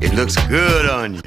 It looks good on you.